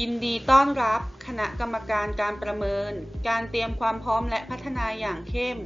ยินดีต้อนรับคณะกรรมการการประเมิน การเตรียมความพร้อมและพัฒนาอย่างเข้ม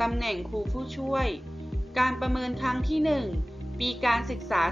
ตำแหน่งครูผู้ช่วย การประเมินครั้งที่ 1 ปีการศึกษา 2565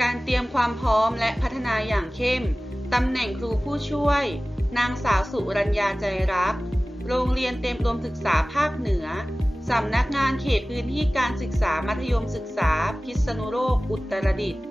การเตรียมความพร้อมและพัฒนาอย่างเข้ม ตำแหน่งครูผู้ช่วย นางสาวสุรัญญาใจรัก โรงเรียนเตรียมรวมศึกษาภาคเหนือ สำนักงานเขตพื้นที่การศึกษามัธยมศึกษา พิษณุโลก อุตรดิตถ์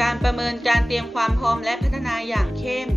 การประเมินการเตรียมความพร้อมและพัฒนาอย่างเข้ม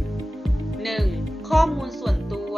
1. ข้อมูลส่วนตัว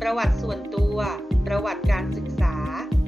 ประวัติส่วนตัว ประวัติการศึกษา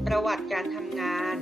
ประวัติการทำงาน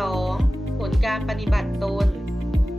2. ผลการปฏิบัติตน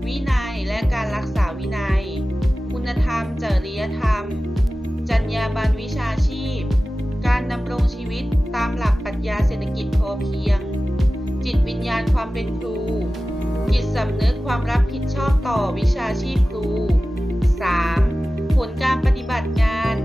วินัยและการรักษาวินัย คุณธรรม จริยธรรม จรรยาบรรณวิชาชีพ ดำรงชีวิตตามหลักปรัชญาเศรษฐกิจพอเพียง จิตวิญญาณความเป็นครู จิตสำนึกความรับผิดชอบต่อวิชาชีพครู 3. ผลการปฏิบัติงาน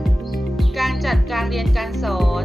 การจัดการเรียนการสอน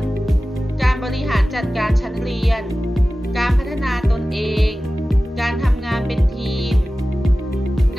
การบริหารจัดการชั้นเรียน การพัฒนาตนเอง การทำงานเป็นทีม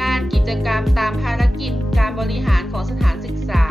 งานกิจกรรมตามภารกิจการบริหารของสถานศึกษา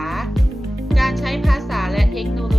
การใช้ภาษาและเทคโนโลยี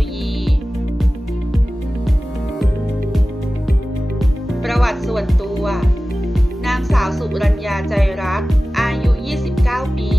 าใจรัก อายุ 29 ปี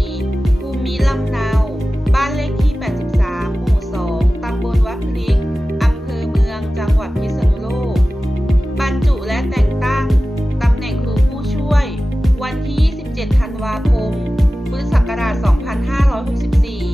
ภูมิลำเนา บ้านเลขที่ 83 หมู่ 2 ตำบลวัดพลิก อำเภอเมือง จังหวัดพิษณุโลก บรรจุและแต่งตั้ง ตำแหน่งครูผู้ช่วย วันที่ 27 ธันวาคม พุทธศักราช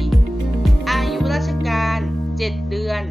2564 อายุราชการ 7 เดือน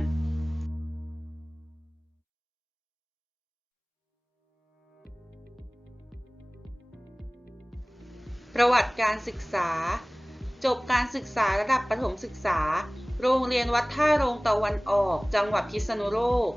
ประวัติการศึกษา จบการศึกษาระดับประถมศึกษา โรงเรียนวัดท่าโรงตะวันออก จังหวัดพิษณุโลก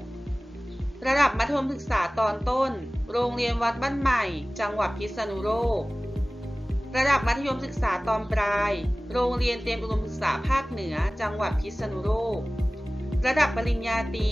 ระดับมัธยมศึกษาตอนต้น โรงเรียนวัดบ้านใหม่ จังหวัดพิษณุโลก ระดับมัธยมศึกษาตอนปลาย โรงเรียนเตรียมอุดมศึกษาภาคเหนือ จังหวัดพิษณุโลก ระดับปริญญาตรี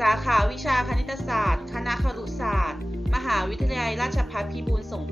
สาขาวิชาคณิตศาสตร์ คณะครุศาสตร์ มหาวิทยาลัยราชภัฏพิบูลสง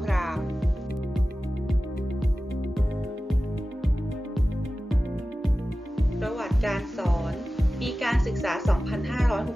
ษา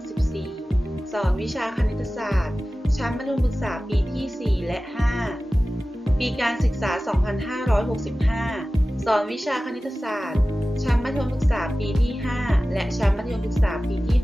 2564 สอนวิชาคณิตศาสตร์ ชั้นมัธยมศึกษาปีที่ 4 และ 5 ปีการศึกษา 2565 สอนวิชาคณิตศาสตร์ ชั้นมัธยมศึกษาปีที่ 5 และชั้นมัธยมศึกษาปีที่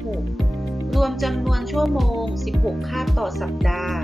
6 รวมจำนวนชั่วโมง 16 คาบต่อสัปดาห์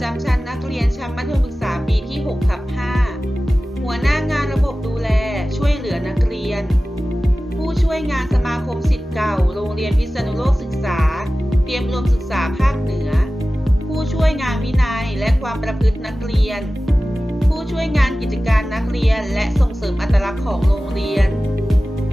ประจำชั้นนักเรียนชั้นมัธยมศึกษาปีที่6ทับ5หัวหน้างานระบบดูแลช่วยเหลือนักเรียน ผู้ช่วยงานสมาคมสิทธิ์เก่า โรงเรียนพิษณุโลกศึกษา เตรียมรวมศึกษาภาคเหนือ ผู้ช่วยงานวินัยและความประพฤตินักเรียน ผู้ช่วยงานกิจการนักเรียน และส่งเสริมอัตลักษณ์ของโรงเรียน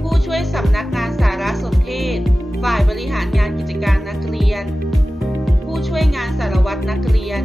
ผู้ช่วยสำนักงานสารสนเทศ ฝ่ายบริหารงานกิจการนักเรียน ผู้ช่วยงานสารวัตรนักเรียน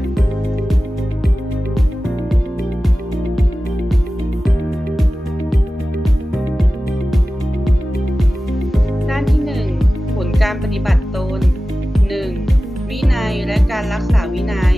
การรักษาวินัย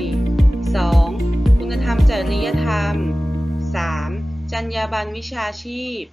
2. คุณธรรมจริยธรรม 3. จรรยาบรรณวิชาชีพ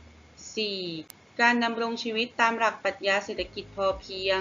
4. การดำรงชีวิตตามหลักปรัชญาเศรษฐกิจพอเพียง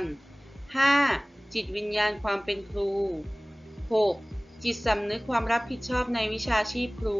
5. จิตวิญญาณความเป็นครู 6. จิตสำนึกความรับผิดชอบในวิชาชีพครู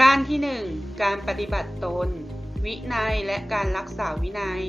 ด้านที่ 1 การปฏิบัติตน วินัยและการรักษาวินัย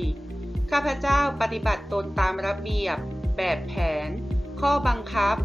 ข้าพเจ้าปฏิบัติตนตามระเบียบ แบบแผน ข้อบังคับ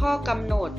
ข้อกำหนด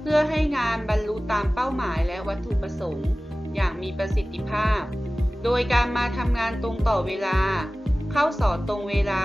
เพื่อให้งานบรรลุตามเป้าหมายและวัตถุประสงค์ อย่างมีประสิทธิภาพ โดยการมาทำงานตรงต่อเวลา เข้าสอนตรงเวลา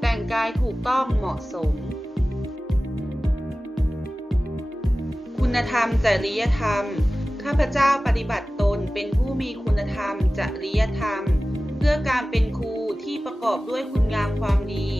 แต่งกายถูกต้องเหมาะสม คุณธรรมจริยธรรม ข้าพเจ้าปฏิบัติ เป็นผู้มีคุณธรรม จริยธรรม เพื่อการเป็นครูที่ประกอบด้วยคุณงามความดี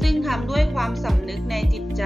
ซึ่งทำด้วยความสำนึกในจิตใจ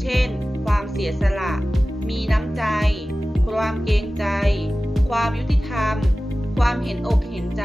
เช่น ความเสียสละ มีน้ำใจ ความเกรงใจ ความยุติธรรม ความเห็นอกเห็นใจ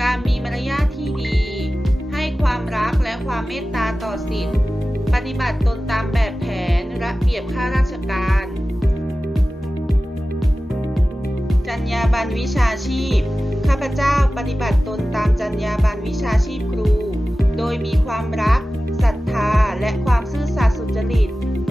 การมีมารยาทที่ดี ให้ความรักและความเมตตาต่อสิทธิปฏิบัติตนตามแบบแผนระเบียบข้าราชการ จรรยาบรรณวิชาชีพ ข้าพเจ้าปฏิบัติตนตามจรรยาบรรณวิชาชีพครู โดยมีความรัก ศรัทธา และความซื่อสัตย์สุจริต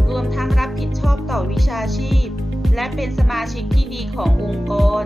รวมทั้งรับผิดชอบต่อวิชาชีพ และเป็นสมาชิกที่ดีขององค์กร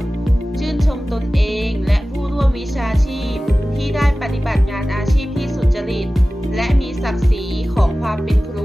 ชื่นชมตนเองและผู้ร่วมวิชาชีพ ที่ได้ปฏิบัติงานอาชีพที่สุจริต และมีศักดิ์ศรีของความเป็นครู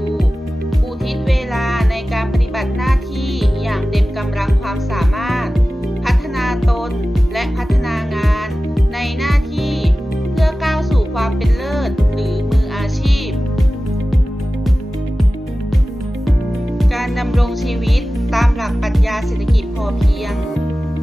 ดำรงชีวิตตามหลักปรัชญาเศรษฐกิจพอเพียง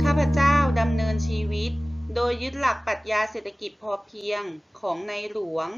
ข้าพเจ้าดำเนินชีวิต โดยยึดหลักปรัชญาเศรษฐกิจพอเพียงของในหลวง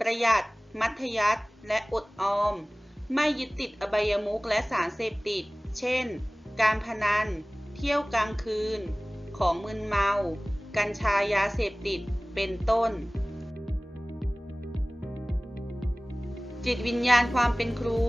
ประหยัด มัธยัติและอดออม ไม่ยึดติดอบายมุขและสารเสพติด เช่น การพนัน เที่ยวกลางคืน ของมึนเมา กัญชายาเสพติด เป็นต้น จิตวิญญาณความเป็นครู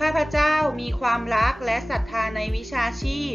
ข้าพเจ้ามีความรักและศรัทธาในวิชาชีพ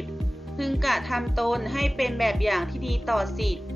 พึงกระทำตนให้เป็นแบบอย่างที่ดีต่อสิทธิ์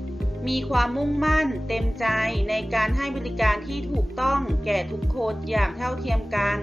มีความมุ่งมั่นเต็มใจในการให้บริการที่ถูกต้องแก่ทุกคนอย่างเท่าเทียมกัน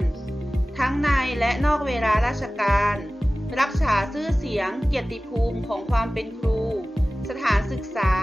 ทั้งในและนอกเวลาราชการ รักษาชื่อเสียงเกียรติภูมิของความเป็นครู สถานศึกษา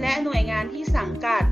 และหน่วยงานที่สังกัด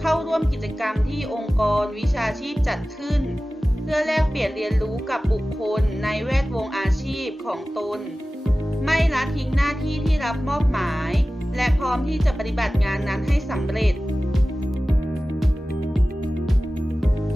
เข้าร่วมกิจกรรมที่องค์กรวิชาชีพจัดขึ้น เพื่อแลกเปลี่ยนเรียนรู้กับบุคคลในแวดวงอาชีพของตน ไม่ละทิ้งหน้าที่ที่รับมอบหมาย และพร้อมที่จะปฏิบัติงานนั้นให้สำเร็จ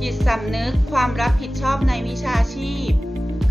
จิตสำนึกความรับผิดชอบในวิชาชีพ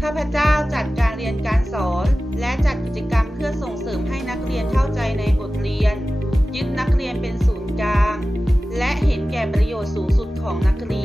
ข้าพเจ้าจัดการเรียนการสอน และจัดกิจกรรมเพื่อส่งเสริมให้นักเรียนเข้าใจในบทเรียน ยึดนักเรียนเป็นศูนย์กลาง และเห็นแก่ประโยชน์สูงสุดของนักเรี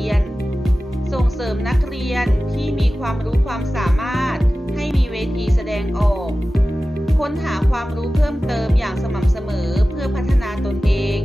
ยน มนักเรียนที่มีความรู้ความสามารถ ให้มีเวทีแสดงออก ค้นหาความรู้เพิ่มเติมอย่างสม่ำเสมอเพื่อพัฒนาตนเอง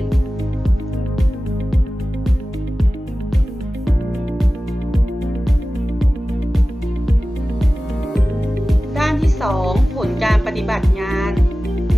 ด้านที่ 2 ผลการปฏิบัติงาน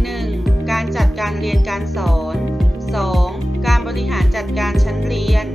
1. การจัดการเรียนการสอน 2. การบริหารจัดการชั้นเรียน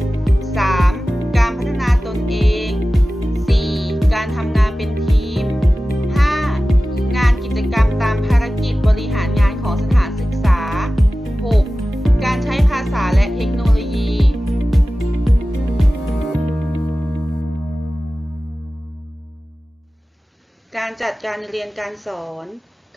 จัดการเรียนการสอน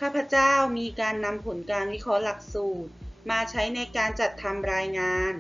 ข้าพเจ้ามีการนำผลการวิเคราะห์หลักสูตร มาใช้ในการจัดทำรายงาน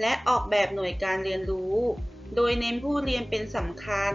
และออกแบบหน่วยการเรียนรู้ โดยเน้นผู้เรียนเป็นสำคัญ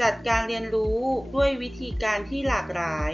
จัดการเรียนรู้ด้วยวิธีการที่หลากหลาย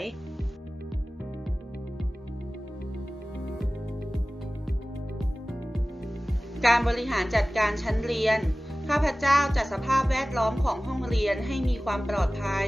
การบริหารจัดการชั้นเรียน ข้าพเจ้าจัดสภาพแวดล้อมของห้องเรียนให้มีความปลอดภัย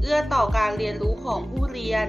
เอื้อต่อการเรียนรู้ของผู้เรียน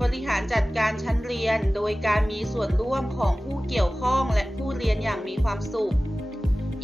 บริหารจัดการชั้นเรียน โดยการมีส่วนร่วมของผู้เกี่ยวข้องและผู้เรียนอย่างมีความสุข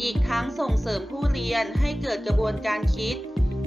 อีกทั้งส่งเสริมผู้เรียนให้เกิดกระบวนการคิด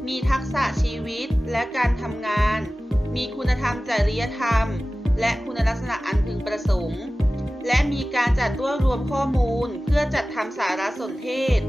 มีทักษะชีวิตและการทำงาน มีคุณธรรมจริยธรรม และคุณลักษณะอันพึงประสงค์ และมีการจัดรวบรวมข้อมูล เพื่อจัดทำสารสนเทศ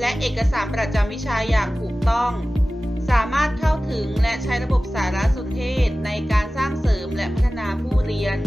และเอกสารประจำวิชาอย่างถูกต้อง ช้ระบบสารสนเทศในการสร้างเสริมและพัฒนาผู้เรียน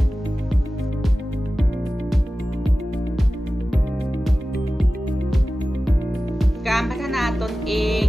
การพัฒนาตนเอง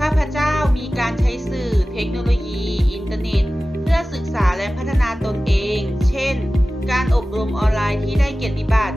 ข้าพเจ้ามีการใช้สื่อเทคโนโลยี อินเทอร์เน็ต เพื่อศึกษาและพัฒนาตนเอง เช่น การอบรมออนไลน์ที่ได้เกียรติบัตร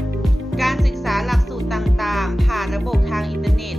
การศึกษาหลักสูตรต่างๆ ผ่านระบบทางอินเทอร์เน็ต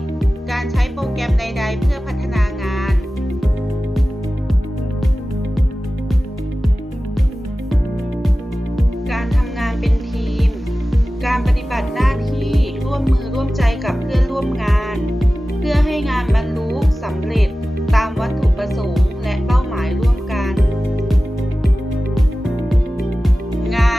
การใช้โปรแกรมใด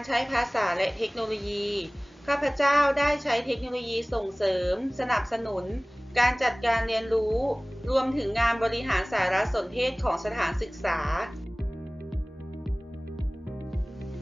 การใช้ภาษาและเทคโนโลยี ข้าพเจ้าได้ใช้เทคโนโลยีส่งเสริม สนับสนุน การจัดการเรียนรู้ รวมถึงงานบริหารสารสนเทศของสถานศึกษา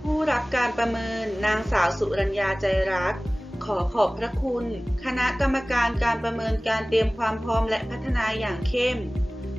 ผู้รับการประเมินนางสาวสุรัญญาใจรัก ขอขอบพระคุณ คณะกรรมการการประเมินการเตรียมความพร้อมและพัฒนาอย่างเข้ม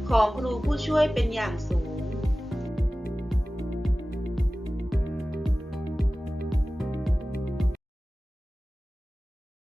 ของครูผู้ช่วยเป็นอย่างสูง